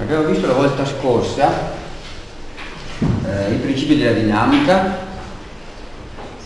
Abbiamo visto la volta scorsa eh, i principi della dinamica,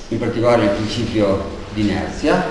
in particolare il principio di inerzia,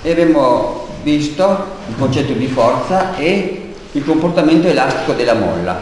e abbiamo visto il concetto di forza e il comportamento elastico della molla,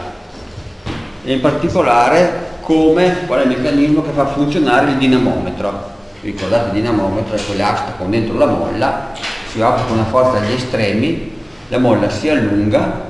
e in particolare come, qual è il meccanismo che fa funzionare il dinamometro. Ricordate il dinamometro è quell'elastico dentro la molla, si apre con una forza agli estremi, la molla si allunga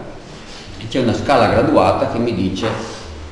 c'è una scala graduata che mi dice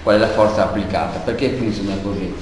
qual è la forza applicata. Perché funziona così?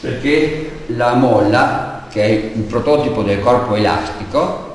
Perché la molla, che è il prototipo del corpo elastico,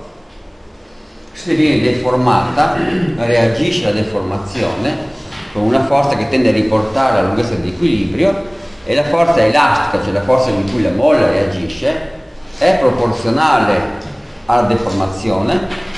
se viene deformata, reagisce alla deformazione con una forza che tende a riportare la lunghezza di equilibrio e la forza elastica, cioè la forza in cui la molla reagisce, è proporzionale alla deformazione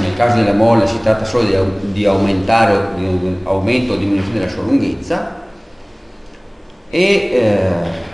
nel caso della molla si tratta solo di, di aumentare di aumento o diminuzione della sua lunghezza e eh,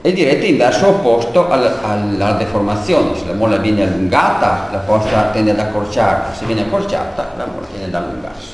è diretta in verso opposto al, alla deformazione se la molla viene allungata la forza tende ad accorciarsi se viene accorciata la molla tende ad allungarsi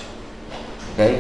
ok?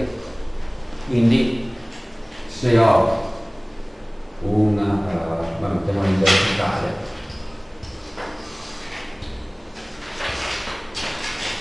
quindi se ho una uh, mettiamo in verticale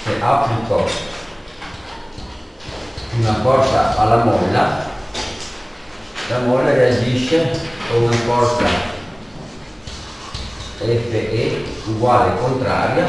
se applico una forza alla molla, la molla reagisce con una forza Fe uguale contraria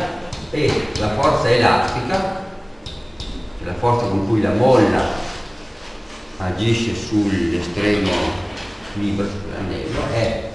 e la forza elastica, la forza con cui la molla agisce sull'estremo libero sull'anello è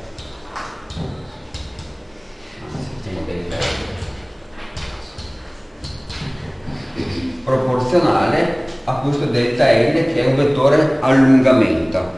proporzionale a questo delta L che è un vettore allungamento,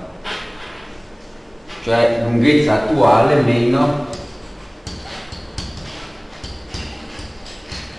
cioè lunghezza attuale meno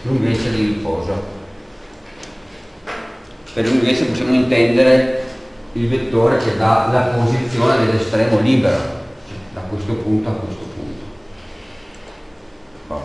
lunghezza di riposo. Per lunghezza possiamo intendere il vettore che dà la posizione dell'estremo libero, cioè da questo punto a questo punto.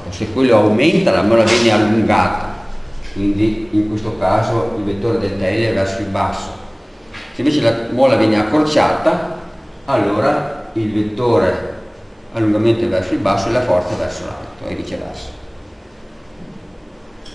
Se quello aumenta la mola viene allungata, quindi in questo caso il vettore del tail è verso il basso. Se invece la molla viene accorciata, allora il vettore allungamento è verso il basso e la forza è verso l'alto e viceversa.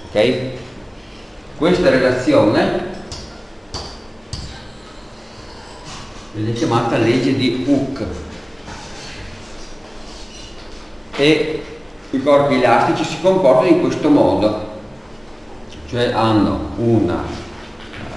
Ok? Questa relazione viene chiamata legge di Hooke e i corpi elastici si comportano in questo modo cioè hanno una,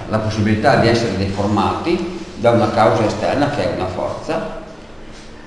la possibilità di essere deformati da una causa esterna che è una forza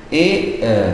e eh,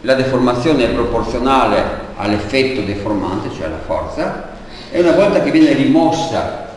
la deformazione è proporzionale all'effetto deformante, cioè alla forza, e una volta che viene rimossa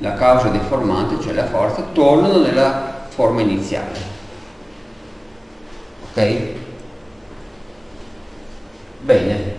la causa deformante, cioè la forza, tornano nella forma iniziale. Ok? Bene,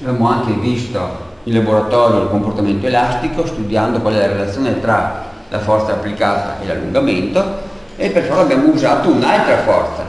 abbiamo anche visto in laboratorio il comportamento elastico studiando qual è la relazione tra la forza applicata e l'allungamento e per farlo abbiamo usato un'altra forza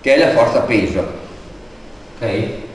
che è la forza peso. Ok?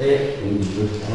e quindi questa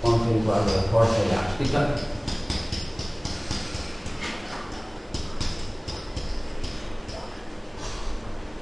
quanto riguarda la forza elastica.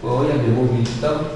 Poi abbiamo visto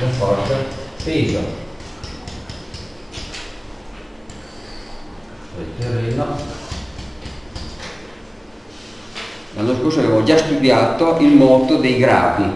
la forza peso del terreno. L'anno scorso avevo già studiato il moto dei gravi.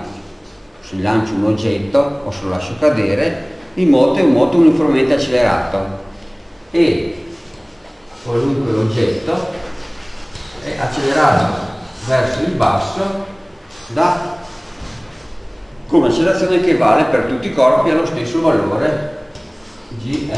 Se lancio un oggetto o se lo lascio cadere, il moto è un moto uniformemente accelerato e qualunque oggetto è accelerato verso il basso da come accelerazione che vale per tutti i corpi allo stesso valore G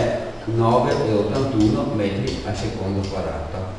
9,81 metri al secondo quadrato.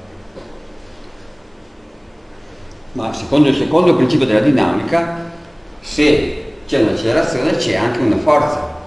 Ma secondo il secondo principio della dinamica, se c'è un'accelerazione c'è anche una forza.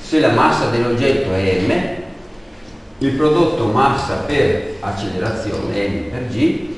Se la massa dell'oggetto è m, il prodotto massa per accelerazione m per g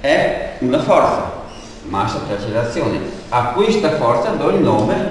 è una forza, massa per accelerazione. A questa forza do il nome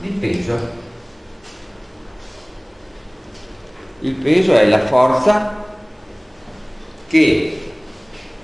di peso. Il peso è la forza che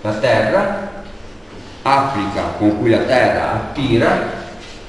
la Terra applica, con cui la Terra attira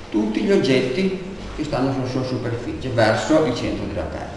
tutti gli oggetti che stanno sulla sua superficie verso il centro della Terra.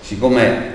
Siccome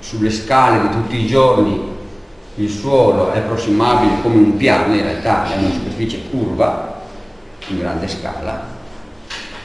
sulle scale di tutti i giorni il suolo è approssimabile come un piano, in realtà è una superficie curva, in grande scala,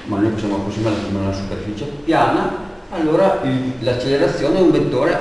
ma noi possiamo approssimare come una superficie piana, allora l'accelerazione è un vettore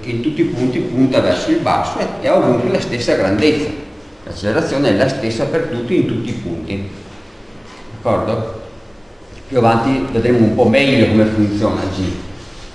che in tutti i punti punta verso il basso e ha ovunque la stessa grandezza. L'accelerazione è la stessa per tutti in tutti i punti. D'accordo? Più avanti vedremo un po' meglio come funziona G.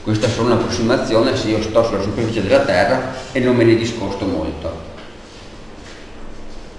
Questa è solo un'approssimazione se io sto sulla superficie della Terra e non me ne discosto molto.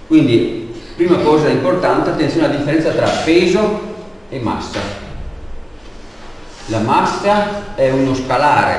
Quindi, prima cosa importante, attenzione alla differenza tra peso e massa. La massa è uno scalare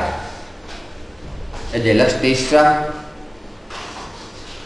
ed è la stessa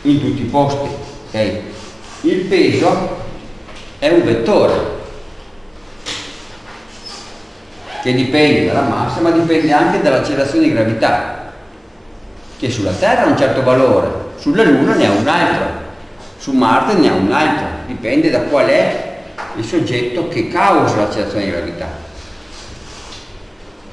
in tutti i posti. Okay? Il peso è un vettore che dipende dalla massa ma dipende anche dall'accelerazione di gravità che sulla Terra ha un certo valore, sulla Luna ne ha un altro, su Marte ne ha un altro, dipende da qual è il soggetto che causa l'accelerazione di gravità.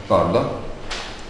D'accordo?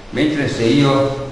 Mentre se io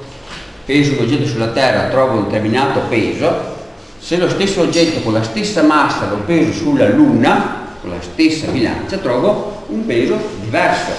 peso un oggetto sulla Terra trovo un determinato peso, se lo stesso oggetto con la stessa massa lo peso sulla Luna, con la stessa bilancia, trovo un peso diverso.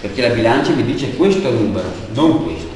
Perché la bilancia mi dice questo numero, non questo,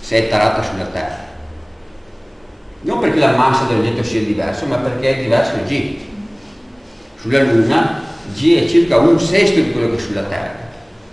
se è tarata sulla Terra. Non perché la massa dell'oggetto sia diversa, ma perché è diverso il G sulla Luna G è circa un sesto di quello che è sulla Terra.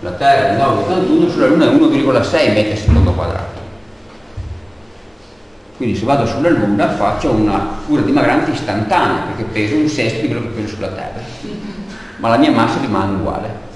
La Terra è 9,81, sulla Luna è 1,6 metri al secondo quadrato. Quindi se vado sulla Luna faccio una cura dimagrante istantanea perché peso un sesto di quello che peso sulla Terra. Ma la mia massa rimane uguale.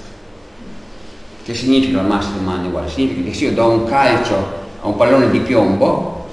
Che significa la massa rimane uguale? Significa che se io do un calcio a un pallone di piombo,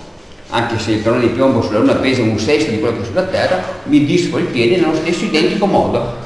anche se il pallone di piombo sulla Luna pesa un sesto di quello che è sulla Terra, mi disfo il piede nello stesso identico modo,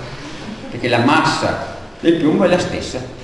perché la massa del piombo è la stessa.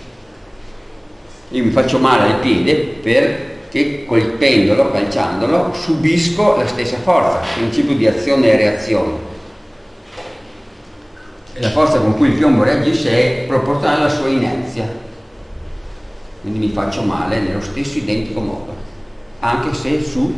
Io mi faccio male al piede perché colpendolo, calciandolo, subisco la stessa forza, principio di azione e reazione. E la forza con cui il piombo reagisce è proporzionale alla sua inerzia. Quindi mi faccio male nello stesso identico modo, anche se su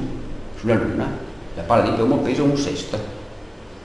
sulla Luna la palla di piombo pesa un sesto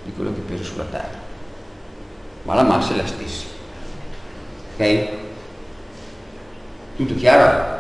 di quello che pesa sulla Terra, ma la massa è la stessa. Ok? Tutto chiaro?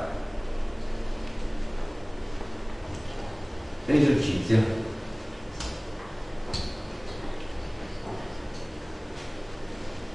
Esercizio.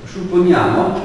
Supponiamo,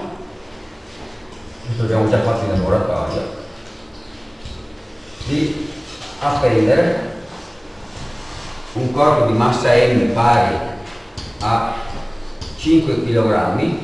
questo abbiamo già fatto in laboratorio, di apprendere un corpo di massa M pari a 5 kg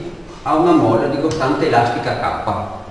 ha una molla di costante elastica K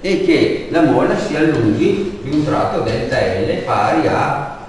e che la molla si allunghi di un tratto delta L pari a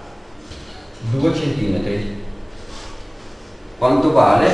2 cm. Quanto vale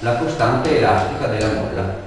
la costante elastica della molla?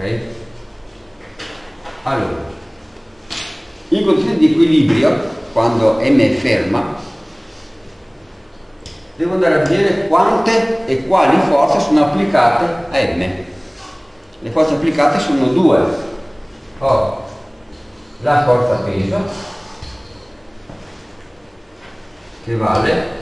ok? Allora, in condizioni di equilibrio, quando m è ferma, devo andare a vedere quante e quali forze sono applicate a m. Le forze applicate sono due. Ho la forza peso, che vale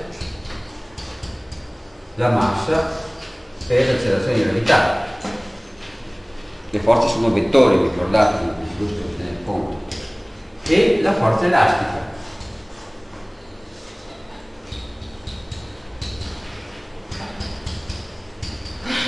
la massa per l'accelerazione di gravità le forze sono vettori, ricordate, giusto tenere conto, e la forza elastica.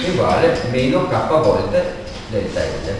Vale meno k volte delta L.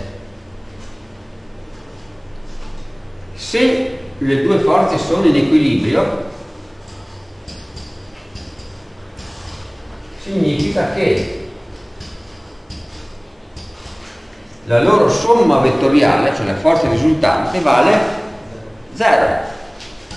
Se le due forze sono in equilibrio, significa che la loro somma vettoriale, cioè la forza risultante, vale 0.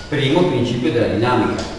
Primo principio della dinamica.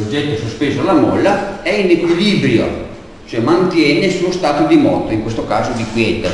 L'oggetto sospeso alla molla è in equilibrio, cioè mantiene il suo stato di moto, in questo caso di quiete.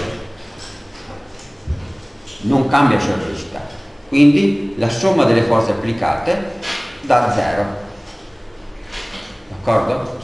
Non cambia sua velocità. Quindi la somma delle forze applicate dà zero. D'accordo?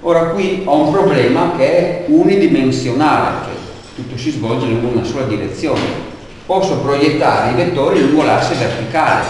Ora qui ho un problema che è unidimensionale, cioè tutto si svolge in una sola direzione. Posso proiettare i vettori lungo l'asse verticale,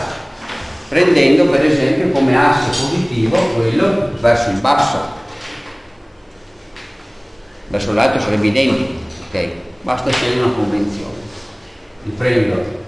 prendendo per esempio come asse positivo quello verso il basso. Verso l'alto sarebbe identico, ok? Basta scegliere una convenzione. Mi prendo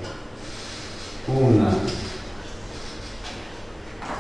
un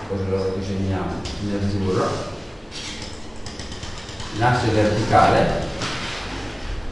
cosa lo disegniamo nell'azzurro l'asse verticale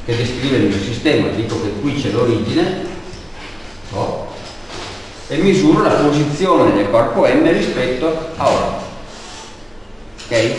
che descrive il mio sistema, dico che qui c'è l'origine oh, e misuro la posizione del corpo M rispetto a ora. Ok?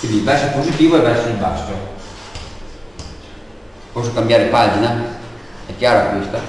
Quindi verso positivo e verso il basso. Posso cambiare pagina? È chiara questa?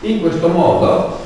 In questo modo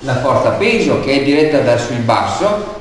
la forza peso che è diretta verso il basso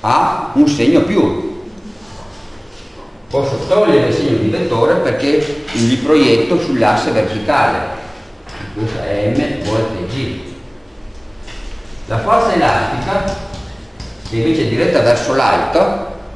ha un segno più. Posso togliere il segno di vettore perché li proietto sull'asse verticale. M volte G. La forza elastica, che invece è diretta verso l'alto,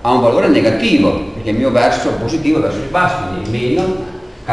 ha un valore negativo, perché il mio verso positivo è verso il basso, quindi meno K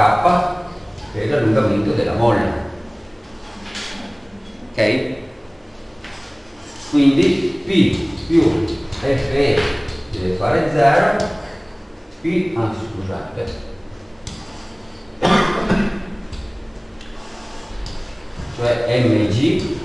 è l'allungamento della molla. Ok? Quindi P più FE deve fare 0 P, anzi scusate cioè mg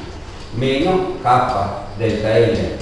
meno k delta L è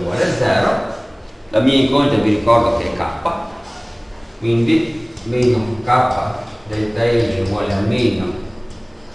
uguale a 0 la mia incognita vi ricordo che è k quindi meno k delta L uguale a meno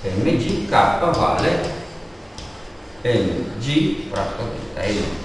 mg k vale mg fratto delta L.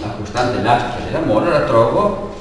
La costante elastica della molla la trovo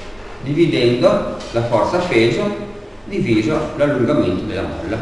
dividendo la forza peso diviso l'allungamento della molla.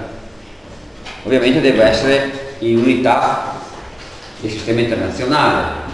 Ovviamente deve essere in unità del sistema internazionale,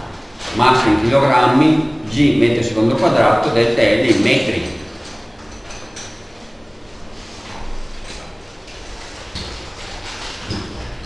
massa in chilogrammi, G metri secondo quadrato, delta L in metri.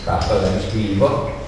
Scappa la scrivo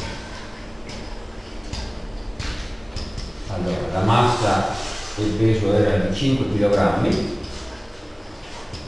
allora la massa del peso era di 5 kg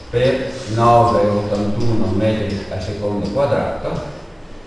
per 9,81 metri al secondo quadrato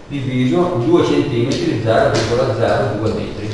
diviso 2 cm 0,02 metri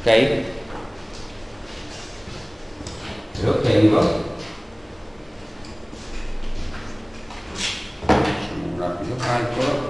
ok? e ottengo facciamo un rapido calcolo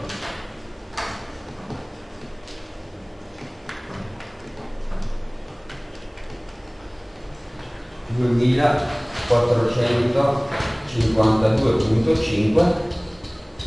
2452.5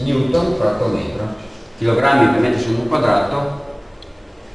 newton fratto metro chilogrammi metro su un quadrato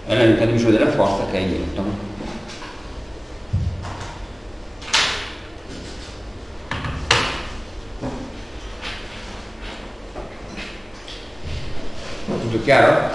è l'unità di misura della forza che è newton tutto chiaro?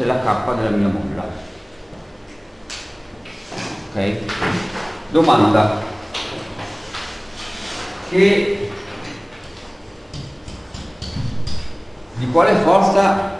Questa è la K della mia molla. Ok? Domanda. Che di quale forza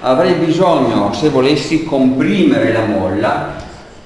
avrei bisogno se volessi comprimere la molla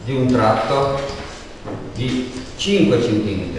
di un tratto di 5 cm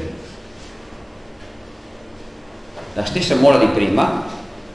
la stessa molla di prima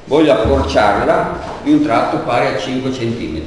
voglio accorciarla di un tratto pari a 5 cm.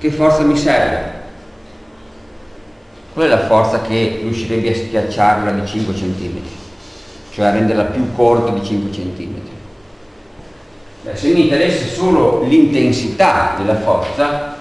Che forza mi serve? Qual è la forza che riuscirebbe a schiacciarla di 5 cm? Cioè a renderla più corta di 5 cm? Beh, se mi interessa solo l'intensità della forza,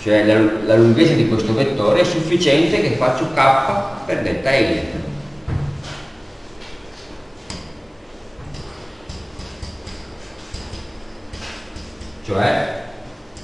cioè la, la lunghezza di questo vettore è sufficiente che faccio k per delta L. Cioè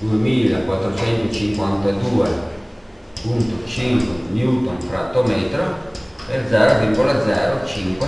2452.5 newton fratto metro per 0,05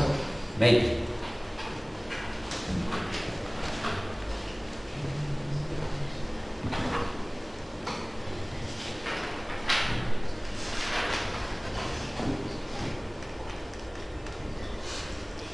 metri.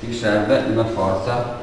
Qui serve una forza,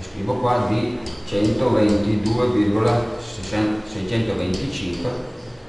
scrivo qua, di 122,625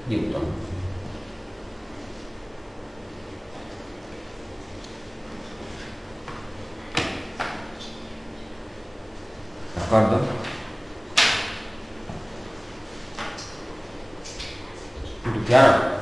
newton. d'accordo? Tutto chiaro?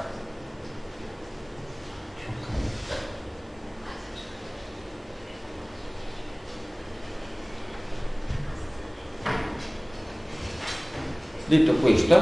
Detto questo,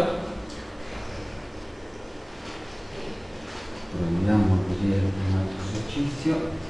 proviamo a vedere un altro esercizio.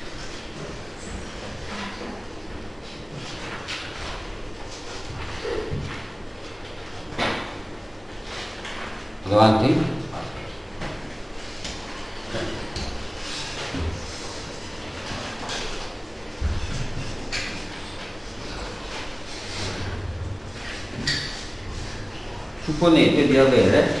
Supponete di avere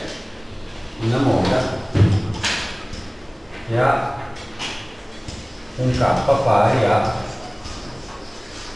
una mola che ha un K pari a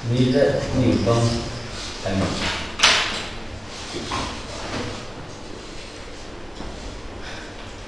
1000 newton al metro.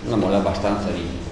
Una mola abbastanza liquida.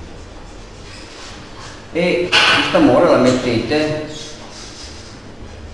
E questa mola la mettete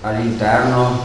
all'interno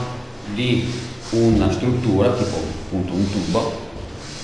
di una struttura tipo appunto un tubo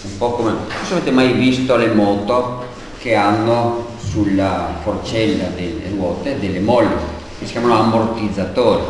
un po' come, non so se avete mai visto le moto che hanno sulla forcella delle ruote delle molle che si chiamano ammortizzatori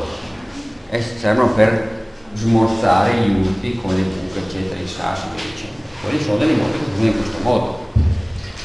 e servono per smorzare gli urti con le buche eccetera, i sassi e dicendo. Quelli sono delle molte che funzionano in questo modo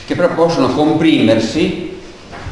che però possono comprimersi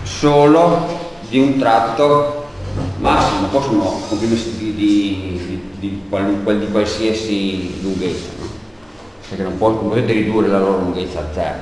solo di un tratto massimo, possono comprimersi di, di, di, di, qualsiasi lunghezza perché non, può, non potete ridurre la loro lunghezza a zero.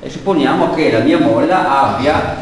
E supponiamo che la mia molla abbia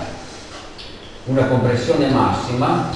una compressione massima,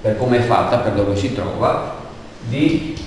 per come è fatta, per dove si trova, di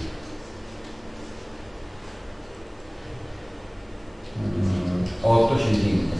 8 cm.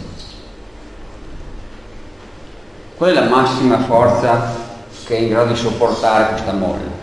Qual è la massima forza che è in grado di sopportare questa molla?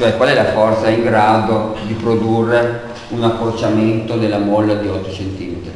cioè qual è la forza in grado di produrre un accorciamento della molla di 8 cm.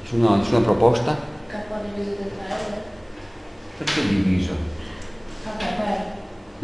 Nessuna, nessuna proposta? Perché diviso?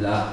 La,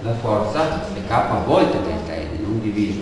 la forza è K volte delta L, non diviso.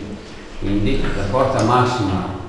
Quindi la forza massima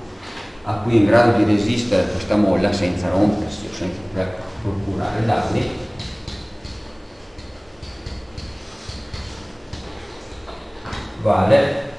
a cui è in grado di resistere questa molla senza rompersi o senza procurare danni vale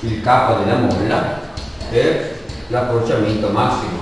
il capo della molla per l'accorciamento massimo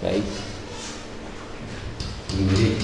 ok quindi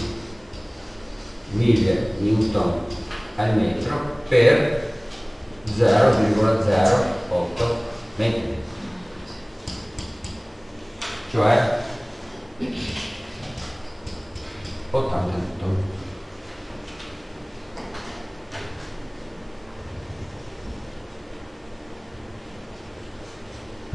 1000 newton al metro per 0,08 metri. Cioè 80 newton.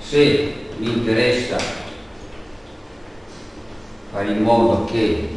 Se mi interessa fare in modo che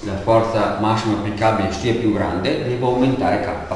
la forza massima applicabile sia più grande, devo aumentare K.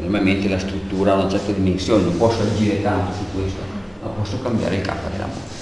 Normalmente la struttura ha una certa dimensione, non posso agire tanto su questo, ma posso cambiare il K della molla.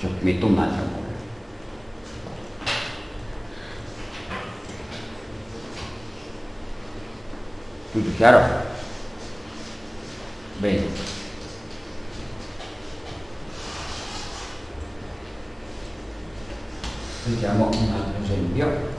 Cioè metto un'altra molla. Tutto chiaro? Bene. Vediamo un altro esempio.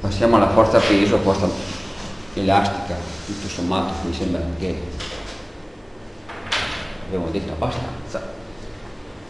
Passiamo alla forza peso, forza elastica, tutto sommato mi sembra che abbiamo detto abbastanza.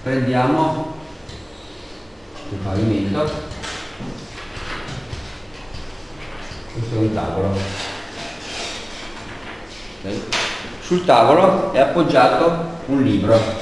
Prendiamo il pavimento, questo è un tavolo. Sul tavolo è appoggiato un libro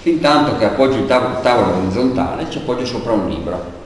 fin tanto che appoggio il tavolo, tavolo orizzontale ci appoggio sopra un libro.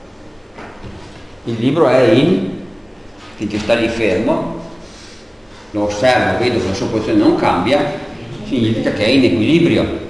Il libro è in, finché sta lì fermo, lo osservo, vedo che la sua posizione non cambia, significa che è in equilibrio.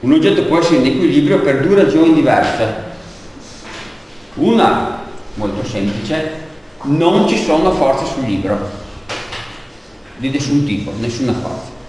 Un oggetto può essere in equilibrio per due ragioni diverse. Una, molto semplice, non ci sono forze sul libro, di nessun tipo, nessuna forza.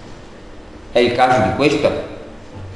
È il caso di questo?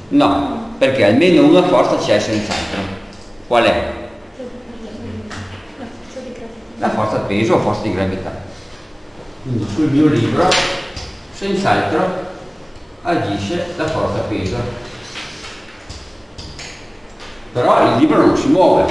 No, perché almeno una forza c'è senz'altro. Qual è? La forza peso o forza di gravità. Quindi sul mio libro senz'altro agisce la forza peso. Però il libro non si muove,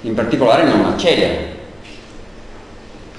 in particolare non accelera.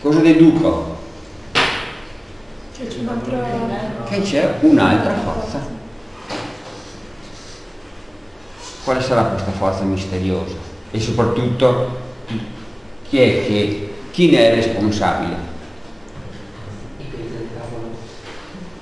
Cosa deduco? Che c'è un'altra forza. Quale sarà questa forza misteriosa? E soprattutto chi è che, chi ne è responsabile?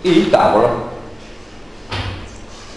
Il tavolo.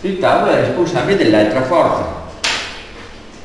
Il tavolo è responsabile dell'altra forza.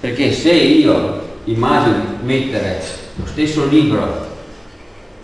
Perché se io immagino di mettere lo stesso libro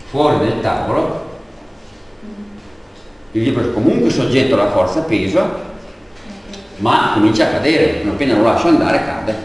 fuori del tavolo, il libro è comunque soggetto alla forza peso, ma comincia a cadere, non appena lo lascio andare cade.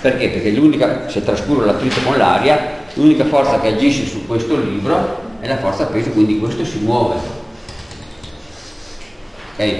Perché? Perché l'unica, se trascuro l'attrito con l'aria, l'unica forza che agisce su questo libro è la forza peso, quindi questo si muove. Ok?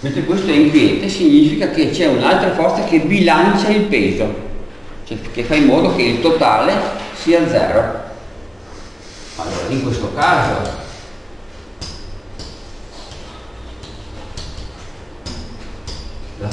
Mentre questo è inquiete significa che c'è un'altra forza che bilancia il peso, cioè che fa in modo che il totale sia zero. Allora, in questo caso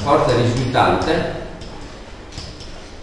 forza risultante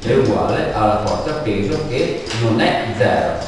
è uguale alla forza peso che non è zero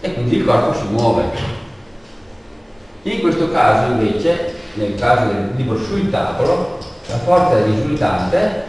e quindi il corpo si muove. In questo caso invece, nel caso del libro sul tavolo, la forza risultante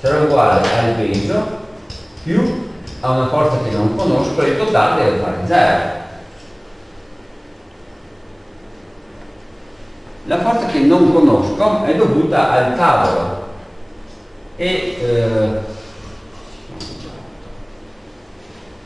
sarà uguale al peso più a una forza che non conosco e il totale deve fare zero. La forza che non conosco è dovuta al tavolo e eh,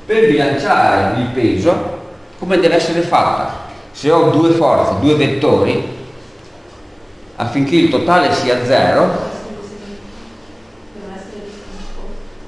per bilanciare il peso come deve essere fatta? Se ho due forze, due vettori, affinché il totale sia zero,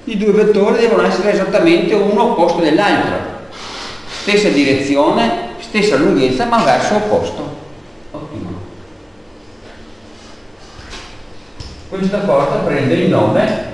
i due vettori devono essere esattamente uno opposto dell'altro, stessa direzione, stessa lunghezza ma verso opposto. Questa cosa prende il nome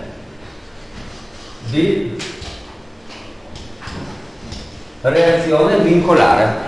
di reazione vincolare.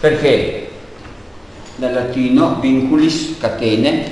Perché dal latino vinculis catene,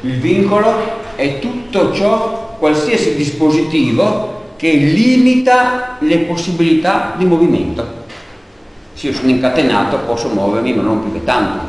il vincolo è tutto ciò, qualsiasi dispositivo che limita le possibilità di movimento. Se io sono incatenato posso muovermi ma non più che tanto.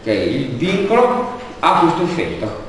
Okay? Il vincolo ha questo effetto.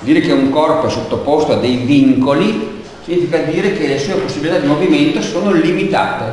Dire che un corpo è sottoposto a dei vincoli significa dire che le sue possibilità di movimento sono limitate.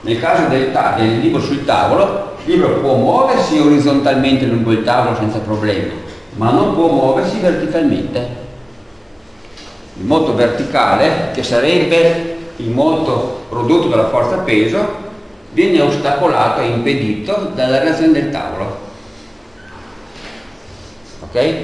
Nel caso del, del libro sul tavolo, il libro può muoversi orizzontalmente lungo il tavolo senza problemi, ma non può muoversi verticalmente. Il moto verticale, che sarebbe il moto prodotto dalla forza peso, viene ostacolato e impedito dalla reazione del tavolo. Ok?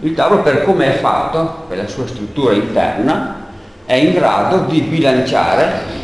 Il tavolo per come è fatto, per la sua struttura interna, è in grado di bilanciare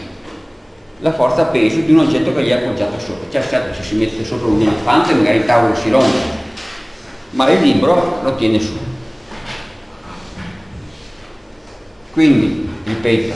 la forza peso di un oggetto che gli è appoggiato sopra. Cioè certo se si mette sopra un elefante magari il tavolo si rompe, ma il libro lo tiene su. Quindi, ripeto,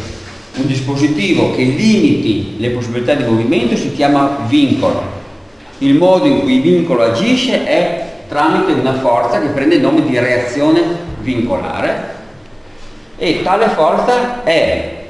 un dispositivo che limiti le possibilità di movimento si chiama vincolo. Il modo in cui il vincolo agisce è tramite una forza che prende il nome di reazione vincolare e tale forza è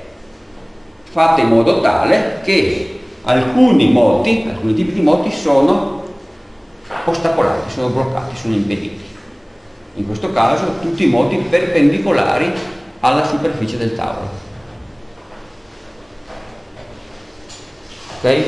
fatta in modo tale che alcuni moti, alcuni tipi di moti sono ostacolati, sono bloccati, sono impediti. In questo caso tutti i moti perpendicolari alla superficie del tavolo. Okay?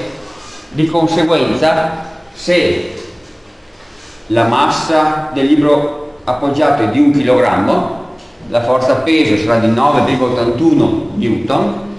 Di conseguenza, se la massa del libro appoggiato è di un chilogrammo, la forza peso sarà di 9,81 newton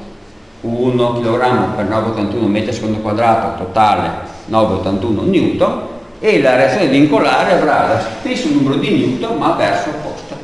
1 kg per 9,81 metri secondo quadrato totale 9,81 newton e la reazione vincolare avrà lo stesso numero di newton ma verso opposto.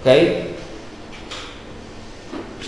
Ok?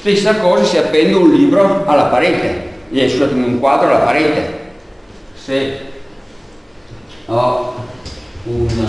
Stessa cosa se appendo un libro alla parete, gli è un quadro alla parete. Se ho un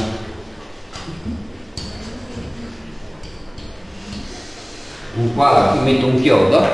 un quadro che metto un chiodo,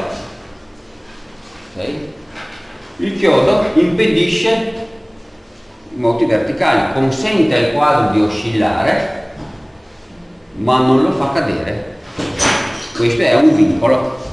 okay? il chiodo impedisce i moti verticali, consente al quadro di oscillare, ma non lo fa cadere. Questo è un vincolo.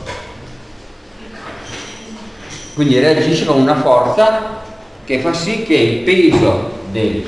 Quindi reagisce con una forza che fa sì che il peso del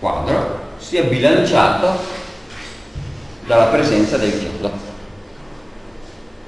quadro sia bilanciato dalla presenza del chiodo.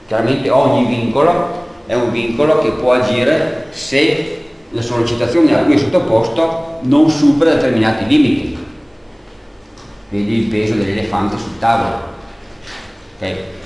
Chiaramente ogni vincolo è un vincolo che può agire se la sollecitazione a cui è sottoposto non supera determinati limiti. Vedi il peso dell'elefante sul tavolo. Okay.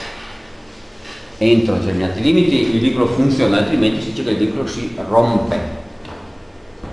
Entro determinati limiti il vincolo funziona, altrimenti si dice che il vincolo si rompe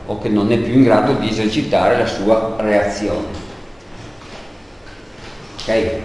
o che non è più in grado di esercitare la sua reazione. Okay.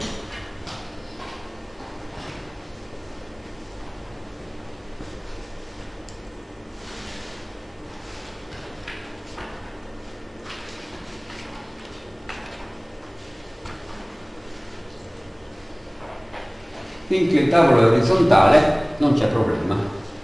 Finché il tavolo è orizzontale non c'è problema.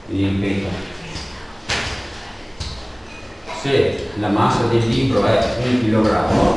Quindi ripeto se la massa del libro è un chilogrammo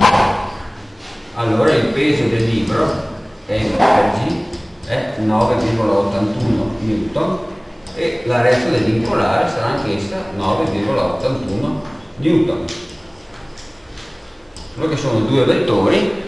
allora il peso del libro m per g è 9,81 newton e la reazione vincolare sarà anch'essa 9,81 newton. Solo che sono due vettori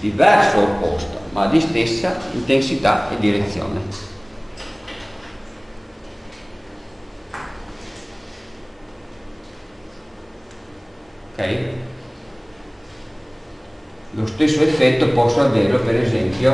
di verso opposto ma di stessa intensità e direzione. Ok? Lo stesso effetto posso averlo per esempio,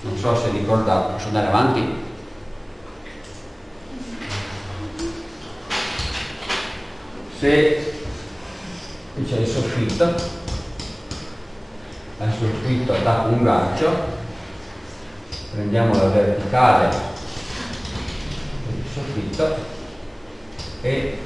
non so se ricordate, posso andare avanti? Se c'è il soffitto al soffitto attacco un gancio prendiamo la verticale. Del soffitto e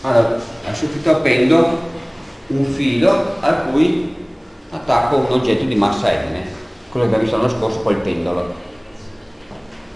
allora, al soffitto appendo un filo a cui attacco un oggetto di massa n quello che abbiamo visto l'anno scorso col pendolo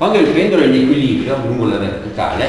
Quando il pendolo è in equilibrio lungo la verticale,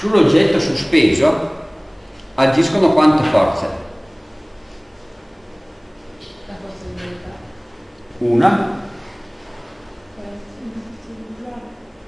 sull'oggetto sospeso agiscono quante forze? La forza di verità. Una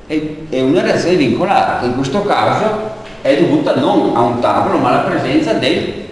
e una reazione vincolare, che in questo caso è dovuta non a un tavolo ma alla presenza del...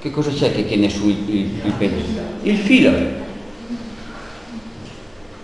Che cosa c'è che tiene su il, il, il pendolo? Il filo.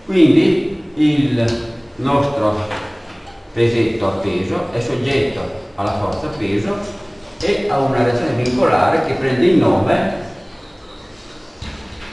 Quindi il nostro pesetto appeso è soggetto alla forza peso e a una reazione vincolare che prende il nome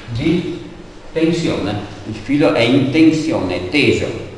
di tensione il filo è in tensione, è teso.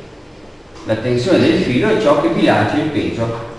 La tensione del filo è ciò che bilancia il peso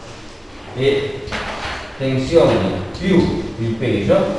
e tensione più il peso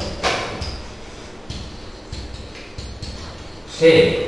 se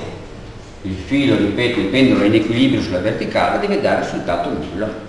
il filo, ripeto, il pendolo è in equilibrio sulla verticale deve dare risultato nullo.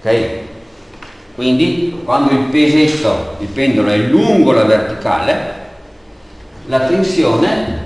Ok? Quindi quando il pesetto, il pendolo è lungo la verticale, la tensione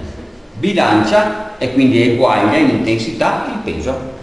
bilancia e quindi eguaglia in intensità il peso.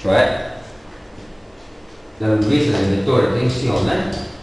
Cioè la lunghezza del vettore tensione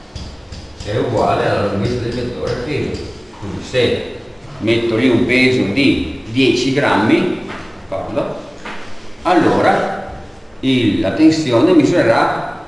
è uguale alla lunghezza del vettore peso. Quindi se metto lì un peso di 10 grammi, allora il, la tensione misurerà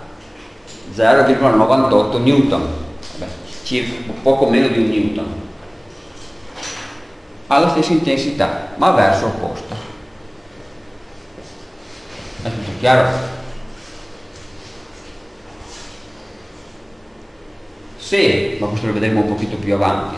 0,98 newton, Vabbè, circa poco meno di un newton, ha la stessa intensità, ma verso opposto. È tutto chiaro? Se, ma questo lo vedremo un pochino più avanti,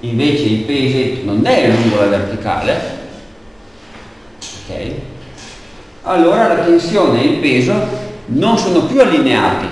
invece il peso non è lungo la verticale, ok? allora la tensione e il peso non sono più allineati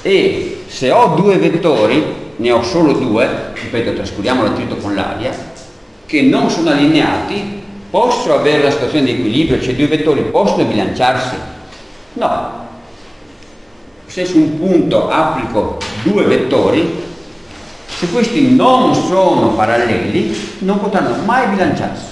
e se ho due vettori, ne ho solo due, ripeto trascuriamo l'attrito con l'aria, che non sono allineati, posso avere la situazione di equilibrio, cioè due vettori possono bilanciarsi? No. Se su un punto applico due vettori, se questi non sono paralleli, non potranno mai bilanciarsi.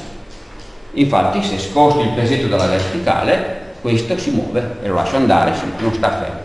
Infatti se sposto il pesetto dalla verticale, questo si muove e lo lascio andare, non sta fermo.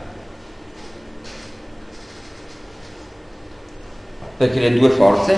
Perché le due forze,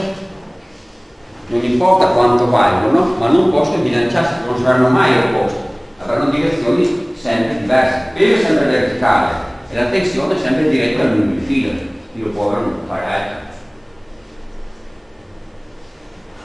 non importa quanto valgono, ma non possono bilanciarsi, non saranno mai opposte, avranno direzioni sempre diverse. Peso sempre verticale e la tensione è sempre diretta lungo il filo. Io può avere un parallelo.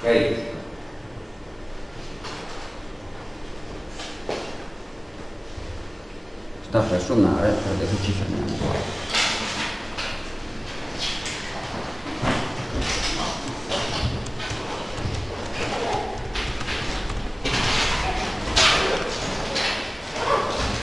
Ok? sta per suonare adesso ci fermiamo